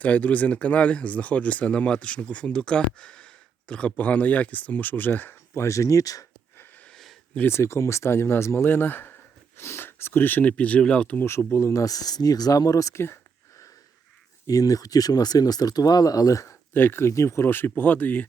Вітаю, друзі, на каналі. Знаходжуся на маточнику фундука. Трохи погана якість, тому що вже майже ніч. Дивіться, в якому стані в нас малина. Скоріше не підживляв, тому що були в нас сніг, заморозки. І не хотів, щоб вона сильно стартувала, але деяких днів хорошої погоди і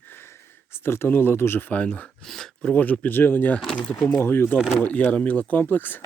стартанула дуже файно. Проводжу підживлення за допомогою добрива Яраміла комплекс.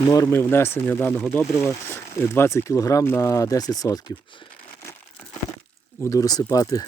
Норми внесення даного добрива 20 кг на 10 сотків. Буду розсипати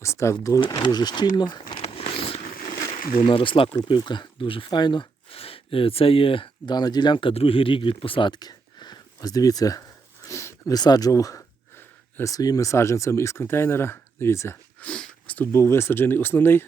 ось так дуже щільно, бо наросла кропивка дуже файно. Е, Це є дана ділянка другий рік від посадки. Ось дивіться, висаджував е, своїми саджанцями із контейнера. Дивіться, ось тут був висаджений основний,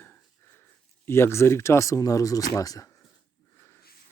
як за рік часу вона розрослася.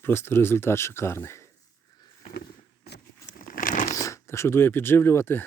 Просто результат шикарний. Так що йду я підживлювати,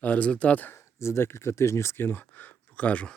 а результат за декілька тижнів скину, покажу.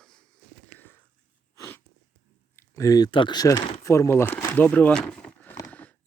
І так, ще формула добрива.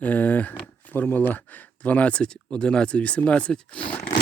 Е, формула 12, 11, 18.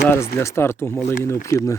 Зараз для старту малині необхідно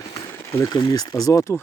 велика вміст азоту.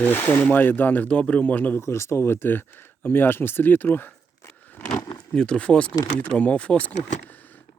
Е, хто не має даних добрив, можна використовувати аміачну селітру нітрофоску, нітромофоску.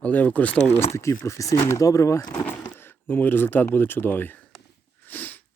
Але я використовую ось такі професійні добрива. Думаю, результат буде чудовий.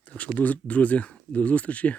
Так що, друзі, до зустрічі.